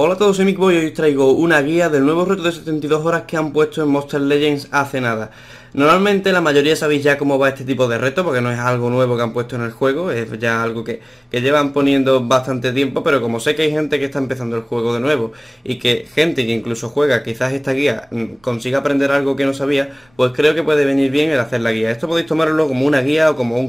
Hola a todos, soy Mickboy y hoy os traigo una guía del nuevo reto de 72 horas que han puesto en Monster Legends hace nada. Normalmente la mayoría sabéis ya cómo va este tipo de reto porque no es algo nuevo que han puesto en el juego, es ya algo que, llevan poniendo bastante tiempo, pero como sé que hay gente que está empezando el juego de nuevo y que gente que incluso juega quizás esta guía mm, consiga aprender algo que no sabía, pues creo que puede venir bien el hacer la guía. Esto podéis tomarlo como una guía o como un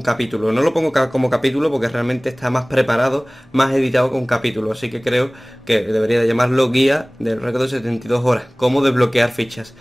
capítulo. No lo pongo como capítulo porque realmente está más preparado, más editado con capítulo, así que creo que debería de llamarlo guía del reto de 72 horas, cómo desbloquear fichas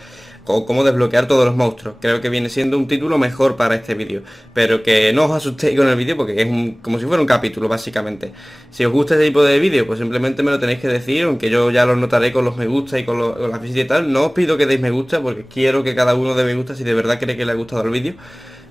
o cómo desbloquear todos los monstruos. Creo que viene siendo un título mejor para este vídeo. Pero que no os asustéis con el vídeo porque es como si fuera un capítulo básicamente. Si os gusta este tipo de vídeo, pues simplemente me lo tenéis que decir, aunque yo ya lo notaré con los me gusta y con, las visitas y tal. No os pido que deis me gusta porque quiero que cada uno dé me gusta si de verdad cree que le ha gustado el vídeo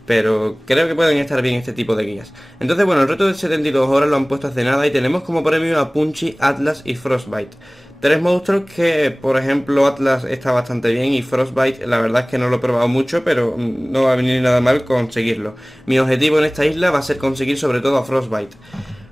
pero creo que pueden estar bien este tipo de guías. Entonces, bueno, el reto de 72 horas lo han puesto hace nada y tenemos como premio a Punchy, Atlas y Frostbite. Tres monstruos que, por ejemplo, Atlas está bastante bien y Frostbite la verdad es que no lo he probado mucho, pero mm, no va a venir nada mal conseguirlo. Mi objetivo en esta isla va a ser conseguir sobre todo a Frostbite.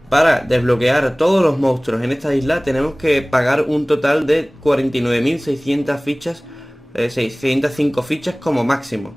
Para desbloquear todos los monstruos en esta isla tenemos que pagar un total de 49.600 fichas, 605 eh, fichas como máximo.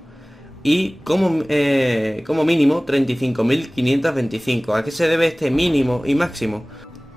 Y como, eh, como mínimo 35.525. ¿A qué se debe este mínimo y máximo?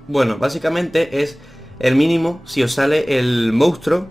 Bueno, básicamente es el mínimo si os sale el monstruo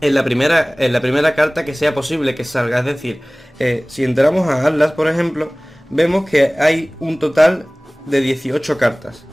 en la primera, la primera carta que sea posible que salga. Es decir, eh, si entramos a Atlas, por ejemplo, vemos que hay un total de 18 cartas.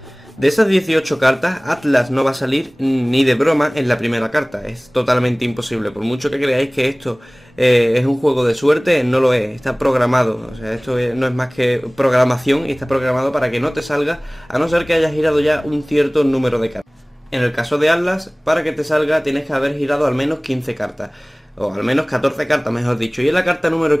De esas 18 cartas, Atlas no va a salir ni de broma en la primera carta. Es totalmente imposible. Por mucho que creáis que esto eh, es un juego de suerte, no lo es. Está programado. O sea, esto no es más que programación y está programado para que no te salga, a no ser que hayas girado ya un cierto número de cartas. En el caso de Atlas, para que te salga tienes que haber girado al menos 15 cartas. O al menos 14 cartas, mejor dicho. Y en la carta número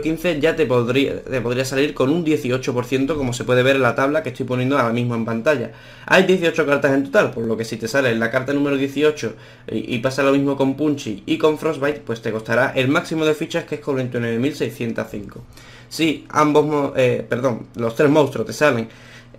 15 ya te podría, salir con un 18%, como se puede ver en la tabla que estoy poniendo ahora mismo en pantalla. Hay 18 cartas en total, por lo que si te sale en la carta número 18 y, pasa lo mismo con Punchy y con Frostbite, pues te costará el máximo de fichas que es con 29.605. Si ambos, eh, perdón, los tres monstruos te salen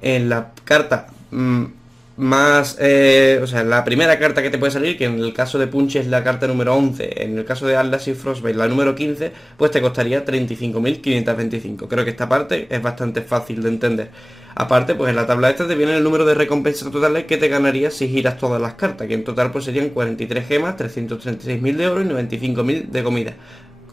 en la carta... Mm, más, eh, o sea, la primera carta que te puede salir, que en el caso de Punch es la carta número 11, en el caso de Atlas y Frostbite la número 15, pues te costaría 35.525. Creo que esta parte es bastante fácil de entender. Aparte, pues en la tabla esta te viene el número de recompensas totales que te ganarías si giras todas las cartas, que en total pues serían 43 gemas, 336.000 de oro y 95.000 de comida.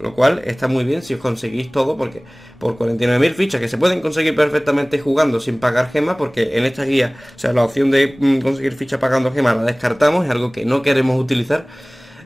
Lo cual está muy bien si os conseguís todo, porque por 49.000 fichas que se pueden conseguir perfectamente jugando sin pagar gemas, porque en esta guía, o sea, la opción de mm, conseguir fichas pagando gemas la descartamos, es algo que no queremos utilizar.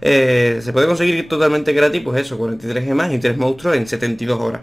Eh, se puede conseguir totalmente gratis, pues eso, 43 gemas y 3 monstruos en 72 horas.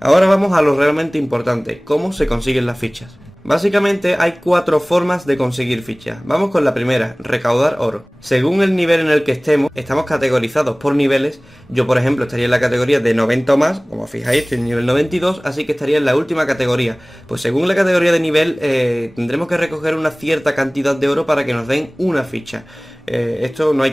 Ahora vamos a lo realmente importante, cómo se consiguen las fichas. Básicamente hay cuatro formas de conseguir fichas. Vamos con la primera, recaudar oro. Según el nivel en el que estemos, estamos categorizados por niveles. Yo, por ejemplo, estaría en la categoría de 90 o más, como fijáis, estoy en nivel 92, así que estaría en la última categoría. Pues según la categoría de nivel, eh, tendremos que recoger una cierta cantidad de oro para que nos den una ficha. Eh, esto no hay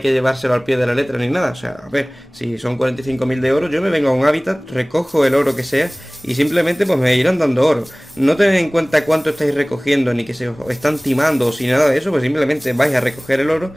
que llevárselo al pie de la letra ni nada. O sea, a ver, si son 45.000 de oro, yo me vengo a un hábitat, recojo el oro que sea y simplemente pues me irán dando oro. No tened en cuenta cuánto estáis recogiendo ni que se os están timando si nada de eso, pues simplemente vais a recoger el oro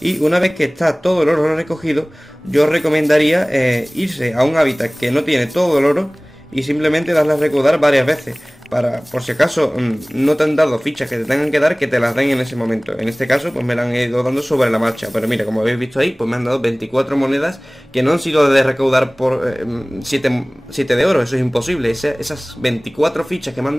y una vez que está todo el oro recogido, yo recomendaría eh, irse a un hábitat que no tiene todo el oro y simplemente darle a recordar varias veces para, por si acaso mm, no te han dado fichas que te tengan que dar, que te las den en ese momento. En este caso, pues me la han ido dando sobre la marcha. Pero mira, como habéis visto ahí, pues me han dado 24 monedas que no han sido de recaudar por 7, eh, de oro. Eso es imposible. esas 24 fichas que me han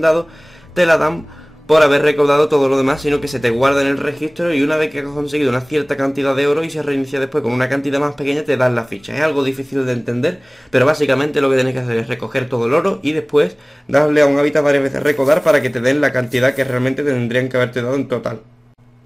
dado, te la dan por haber recaudado todo lo demás, sino que se te guarda en el registro y una vez que has conseguido una cierta cantidad de oro y se reinicia después con una cantidad más pequeña, te dan la ficha. Es algo difícil de entender, pero básicamente lo que tenéis que hacer es recoger todo el oro y después darle a un hábitat varias veces recordar para que te den la cantidad que realmente tendrían que haberte dado en total.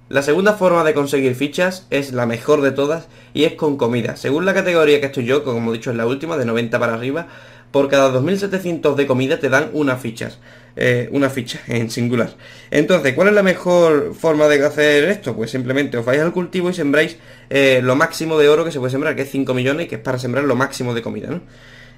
La segunda forma de conseguir fichas es la mejor de todas y es con comida. Según la categoría que estoy yo, como he dicho es la última, de 90 para arriba, por cada 2700 de comida te dan unas fichas. Eh, una ficha en singular. Entonces, ¿cuál es la mejor forma de hacer esto? Pues simplemente os vais al cultivo y sembráis eh, lo máximo de oro que se puede sembrar, que es 5 millones, que es para sembrar lo máximo de comida, ¿no?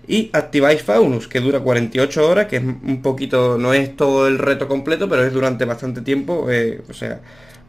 Y activáis Faunus, que dura 48 horas, que es un poquito, no es todo el reto completo, pero es durante bastante tiempo, eh, o sea,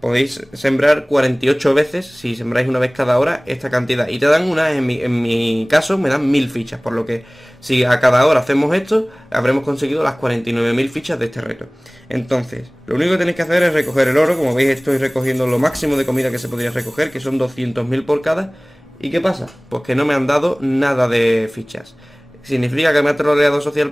podéis sembrar 48 veces, si sembráis una vez cada hora, esta cantidad. Y te dan una, en mi, en mi caso, me dan 1000 fichas, por lo que si a cada hora hacemos esto, habremos conseguido las 49.000 fichas de este reto. Entonces, lo único que tenéis que hacer es recoger el oro, como veis estoy recogiendo lo máximo de comida que se podría recoger, que son 200.000 por cada. ¿Y qué pasa? Pues que no me han dado nada de fichas. ¿Significa que me ha troleado Social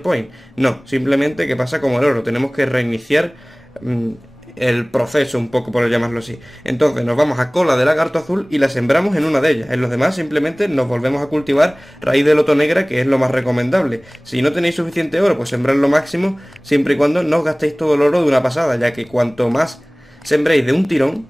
Point? No, simplemente que pasa como el oro, tenemos que reiniciar mm, el proceso, un poco por llamarlo así. Entonces nos vamos a cola de lagarto azul y la sembramos en una de ellas. En los demás simplemente nos volvemos a cultivar raíz de loto negra, que es lo más recomendable. Si no tenéis suficiente oro, pues sembrar lo máximo, siempre y cuando no os gastéis todo el oro de una pasada, ya que cuanto más sembréis de un tirón,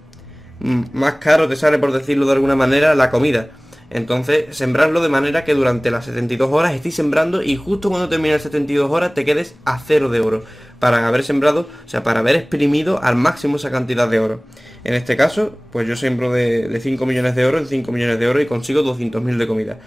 más caro te sale, por decirlo de alguna manera, la comida. Entonces, sembrarlo de manera que durante las 72 horas estéis sembrando y justo cuando termine las 72 horas te quedes a cero de oro para haber sembrado, o sea, para haber exprimido al máximo esa cantidad de oro. En este caso, pues yo sembro de, 5 millones de oro en 5 millones de oro y consigo 200.000 de comida.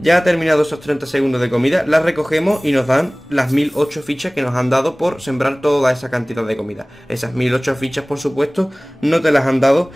Ya ha terminado esos 30 segundos de comida, las recogemos y nos dan las 1008 fichas que nos han dado por sembrar toda esa cantidad de comida. Esas 1008 fichas, por supuesto, no te las han dado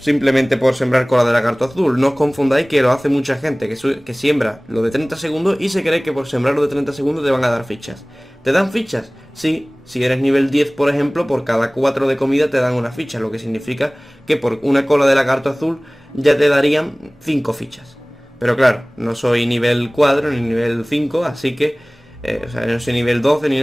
simplemente por sembrar cola de la carta azul. No os confundáis que lo hace mucha gente, que, que siembra lo de 30 segundos y se cree que por sembrar lo de 30 segundos te van a dar fichas. ¿Te dan fichas? Sí, si eres nivel 10, por ejemplo, por cada 4 de comida te dan una ficha, lo que significa que por una cola de la carta azul ya te darían 5 fichas. Pero claro, no soy nivel 4 ni nivel 5, así que eh, o sea, no soy nivel 12, ni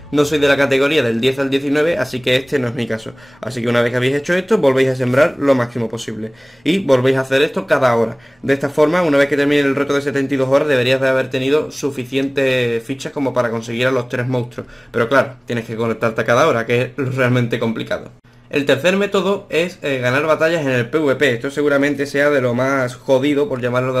no soy de la categoría del 10 al 19, así que este no es mi caso. Así que una vez que habéis hecho esto, volvéis a sembrar lo máximo posible. Y volvéis a hacer esto cada hora. De esta forma, una vez que termine el reto de 72 horas, deberías de haber tenido suficientes fichas como para conseguir a los tres monstruos. Pero claro, tienes que conectarte a cada hora, que es realmente complicado. El tercer método es eh, ganar batallas en el PvP. Esto seguramente sea de lo más jodido, por llamarlo de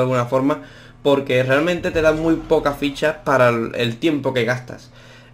alguna forma, porque realmente te dan muy pocas fichas para el tiempo que gastas.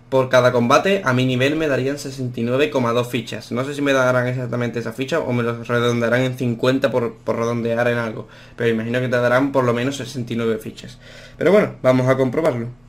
Por cada combate a mi nivel me darían 69,2 fichas. No sé si me darán exactamente esa ficha o me los redondearán en 50 por, por redondear en algo. Pero imagino que te darán por lo menos 69 fichas. Pero bueno, vamos a comprobarlo.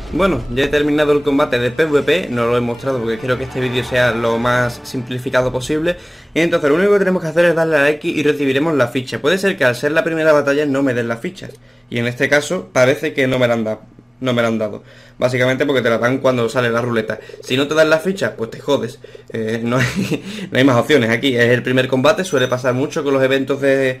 Bueno, ya he terminado el combate de PvP, no lo he mostrado porque quiero que este vídeo sea lo más simplificado posible. Entonces lo único que tenemos que hacer es darle a X y recibiremos la ficha. Puede ser que al ser la primera batalla no me den las fichas. Y en este caso parece que no me la han dado no me la han dado. Básicamente porque te la dan cuando sale la ruleta. Si no te dan la ficha, pues te jodes. Eh, no, hay, no, hay, más opciones aquí. Es el primer combate, suele pasar mucho con los eventos de,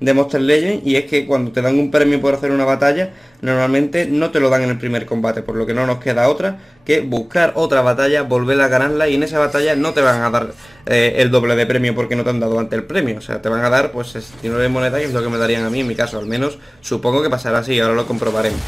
Monster Legend. Y es que cuando te dan un premio por hacer una batalla, normalmente no te lo dan en el primer combate. Por lo que no nos queda otra que buscar otra batalla, volver a ganarla. Y en esa batalla no te van a dar eh, el doble de premio porque no te han dado ante el premio. O sea, te van a dar pues 69 monedas, que es lo que me darían a mí en mi caso. Al menos supongo que pasará así, ahora lo comprobaremos.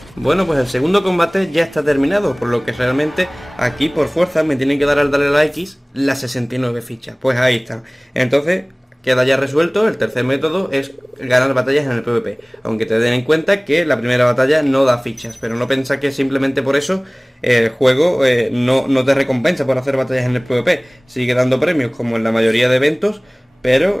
Bueno, pues el segundo combate ya está terminado, por lo que realmente aquí por fuerza me tienen que dar al darle la X las 69 fichas. Pues ahí están. Entonces, queda ya resuelto, el tercer método es ganar batallas en el PvP. Aunque te den en cuenta que la primera batalla no da fichas, pero no piensa que simplemente por eso el juego eh, no, te recompensa por hacer batallas en el PvP. Sigue dando premios como en la mayoría de eventos, pero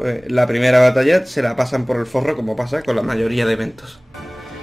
eh, la primera batalla se la pasan por el forro como pasa con la mayoría de eventos.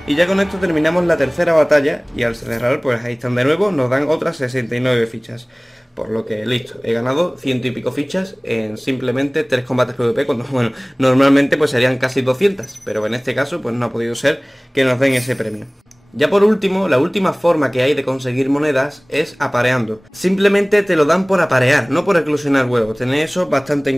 Y ya con esto terminamos la tercera batalla y al cerrar pues ahí están de nuevo, nos dan otras 69 fichas. Por lo que listo, he ganado ciento y pico fichas en simplemente tres combates PvP, cuando bueno, normalmente pues serían casi 200, pero en este caso pues no ha podido ser que nos den ese premio. Ya por último, la última forma que hay de conseguir monedas es apareando. Simplemente te lo dan por aparear, no por eclosionar huevos. Tened eso bastante en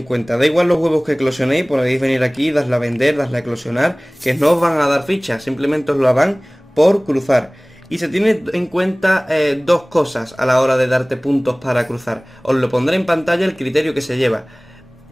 cuenta. Da igual los huevos que eclosionéis, podéis venir aquí, dasla a vender, dasla a eclosionar, que no os van a dar fichas, simplemente os lo dan por cruzar. Y se tiene en cuenta eh, dos cosas a la hora de darte puntos para cruzar. Os lo pondré en pantalla el criterio que se lleva.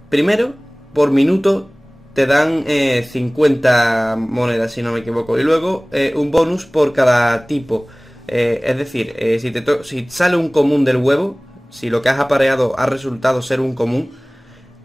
Primero, por minuto te dan 50 eh, monedas, si no me equivoco. Y luego eh, un bonus por cada tipo. Eh, es decir, si, te si sale un común del huevo, si lo que has apareado ha resultado ser un común,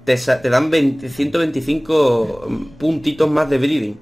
te, te dan 125 puntitos más de breeding.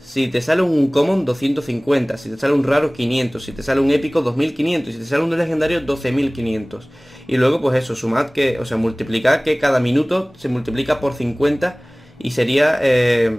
Si te sale un common, 250. Si te sale un raro, 500. Si te sale un épico, 2500. Si te sale un legendario, 12500. Y luego, pues eso, sumad que, o sea, multiplicad que cada minuto se multiplica por 50 y sería eh,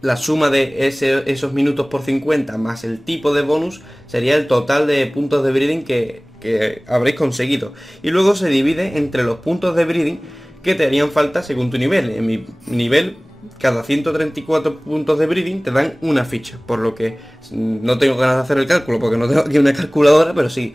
la suma de esos minutos por 50 más el tipo de bonus sería el total de puntos de breeding que que habréis conseguido. Y luego se divide entre los puntos de breeding que te harían falta según tu nivel. En mi nivel cada 134 puntos de breeding te dan una ficha, por lo que no tengo ganas de hacer el cálculo porque no tengo aquí una calculadora, pero sí,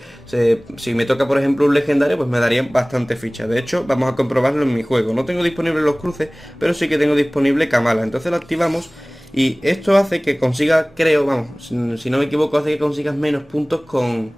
si me toca por ejemplo un legendario, pues me darían bastante fichas. De hecho, vamos a comprobarlo en mi juego. No tengo disponible los cruces, pero sí que tengo disponible Kamala. Entonces lo activamos y esto hace que consiga, creo, vamos, si no me equivoco, hace que consigas menos puntos con...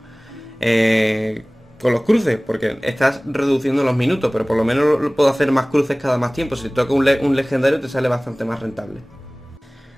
Eh, con los cruces, porque estás reduciendo los minutos, pero por lo menos puedo hacer más cruces cada más tiempo. Si toca un, un legendario te sale bastante más rentable.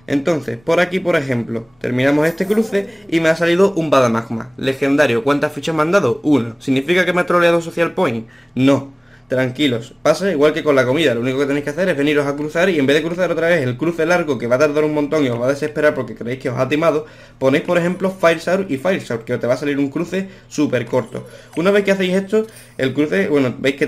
Entonces, por aquí, por ejemplo, terminamos este cruce y me ha salido un Badamagma. Legendario, ¿cuántas fichas me han dado? Uno. ¿Significa que me ha troleado Social Point? No tranquilos. Pasa igual que con la comida, lo único que tenéis que hacer es veniros a cruzar y en vez de cruzar otra vez el cruce largo que va a tardar un montón y os va a desesperar porque creéis que os ha timado, ponéis por ejemplo Firesaur y Firesaur, que te va a salir un cruce súper corto. Una vez que hacéis esto, el cruce, bueno, veis que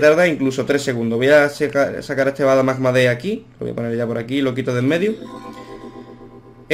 tarda incluso 3 segundos. Voy a sacar este Bada Magma de aquí, lo voy a poner ya por aquí, lo quito de en medio.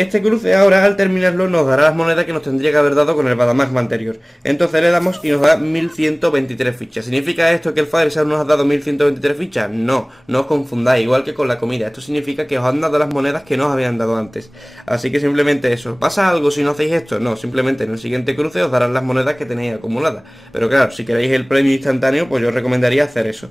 Este cruce ahora al terminarlo nos dará las monedas que nos tendría que haber dado con el Badamagma anterior. Entonces le damos y nos da 1123 fichas. ¿Significa esto que el Firesound nos ha dado 1123 fichas? No, no os confundáis, igual que con la comida. Esto significa que os han dado las monedas que no habían dado antes. Así que simplemente eso. ¿Pasa algo si no hacéis esto? No, simplemente en el siguiente cruce os darán las monedas que tenéis acumuladas. Pero claro, si queréis el premio instantáneo, pues yo os recomendaría hacer eso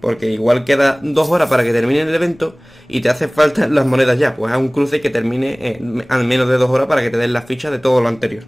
porque igual queda dos horas para que termine el evento y te hace falta las monedas ya, pues a un cruce que termine al menos de dos horas para que te den las fichas de todo lo anterior.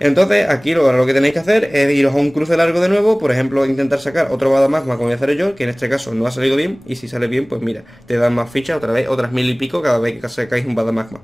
Entonces aquí lo, lo, que tenéis que hacer es iros a un cruce largo de nuevo, por ejemplo intentar sacar otro Badamagma como voy a hacer yo, que en este caso no ha salido bien, y si sale bien pues mira, te dan más fichas otra vez, otras mil y pico cada vez que sacáis un Badamagma.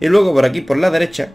Y luego por aquí por la derecha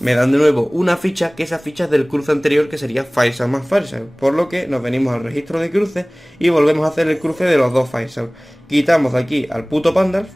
me dan de nuevo una ficha, que esa ficha es del cruce anterior que sería Firesound más Firesound. Por lo que nos venimos al registro de cruce y volvemos a hacer el cruce de los dos Firesound. Quitamos de aquí al puto Pandalf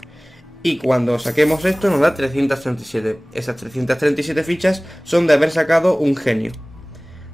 y cuando saquemos esto nos da 337. Esas 337 fichas son de haber sacado un genio.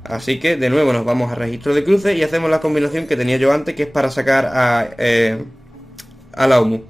Así que de nuevo nos vamos al registro de cruce y hacemos la combinación que tenía yo antes, que es para sacar a, eh, a la OMU.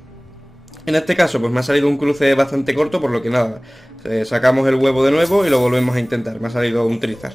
En este caso, pues me ha salido un cruce bastante corto, por lo que nada, eh, sacamos el huevo de nuevo y lo volvemos a intentar. Me ha salido un trizar.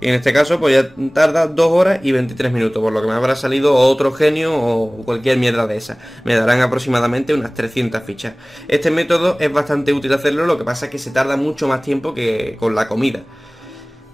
Y en este caso, pues ya tarda 2 horas y 23 minutos, por lo que me habrá salido otro genio o cualquier mierda de esa. Me darán aproximadamente unas 300 fichas. Este método es bastante útil hacerlo, lo que pasa es que se tarda mucho más tiempo que con la comida.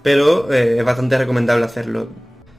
Pero eh, es bastante recomendable hacerlo.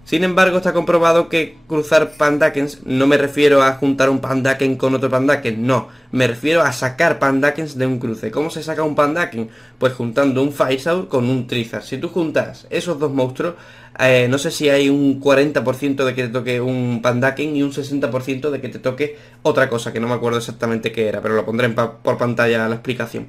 Sin embargo, está comprobado que cruzar pandakens no me refiero a juntar un pandaken con otro pandaken, no, me refiero a sacar pandakens de un cruce. ¿Cómo se saca un pandaken? Pues juntando un Firesaur con un Trizar. Si tú juntas esos dos monstruos, eh, no sé si hay un 40% de que te toque un pandaken y un 60% de que te toque otra cosa, que no me acuerdo exactamente qué era, pero lo pondré por pantalla la explicación.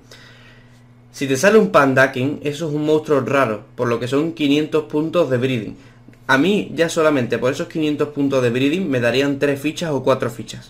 Si te sale un pandaken, eso es un monstruo raro, por lo que son 500 puntos de breeding. A mí ya solamente por esos 500 puntos de breeding me darían 3 fichas o 4 fichas.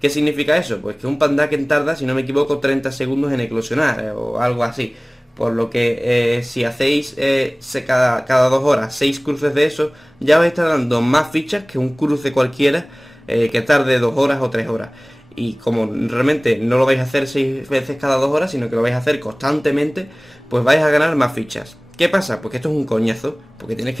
¿Qué significa eso? Pues que un Pandaken tarda, si no me equivoco, 30 segundos en eclosionar eh, o algo así. Por lo que eh, si hacéis eh, cada, cada, dos horas 6 cruces de eso, ya a estar dando más fichas que un cruce cualquiera que tarde 2 horas o 3 horas. Y como realmente no lo vais a hacer 6 veces cada 2 horas, sino que lo vais a hacer constantemente, pues vais a ganar más fichas. ¿Qué pasa? Pues que esto es un coñazo, porque tienes que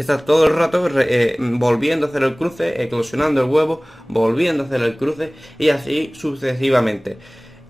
estar todo el rato eh, volviendo a hacer el cruce, eclosionando el huevo, volviendo a hacer el cruce y así sucesivamente.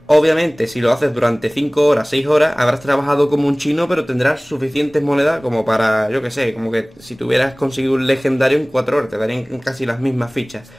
Obviamente, si lo haces durante 5 horas, 6 horas, habrás trabajado como un chino, pero tendrás suficientes monedas como para, yo que sé, como que si tuvieras conseguido un legendario en 4 horas, te darían casi las mismas fichas.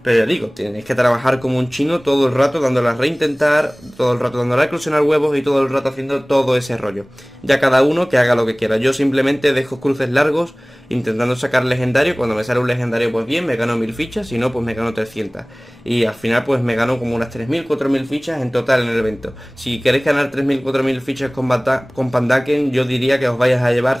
Pero ya digo, tienes que trabajar como un chino todo el rato dándole a reintentar, todo el rato dándole a eclosionar huevos y todo el rato haciendo todo ese rollo. Ya cada uno que haga lo que quiera. Yo simplemente dejo cruces largos intentando sacar legendario. Cuando me sale un legendario, pues bien, me gano mil fichas. Si no, pues me gano 300. Y al final, pues me gano como unas 3.000, 4.000 fichas en total en el evento. Si queréis ganar 3.000, 4.000 fichas con, con Pandaken, yo diría que os vayas a llevar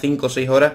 5 o 6 horas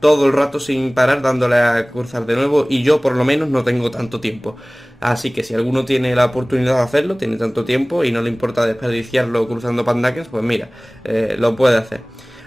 todo el rato sin parar dándole a cruzar de nuevo y yo por lo menos no tengo tanto tiempo. Así que si alguno tiene la oportunidad de hacerlo, tiene tanto tiempo y no le importa desperdiciarlo cruzando pandakens, pues mira, eh, lo puede hacer.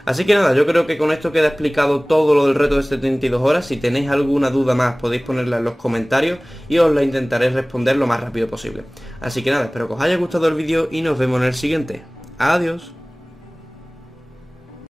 Así que nada, yo creo que con esto queda explicado todo lo del reto de 72 horas. Si tenéis alguna duda más podéis ponerla en los comentarios y os la intentaré responder lo más rápido posible. Así que nada, espero que os haya gustado el vídeo y nos vemos en el siguiente. Adiós.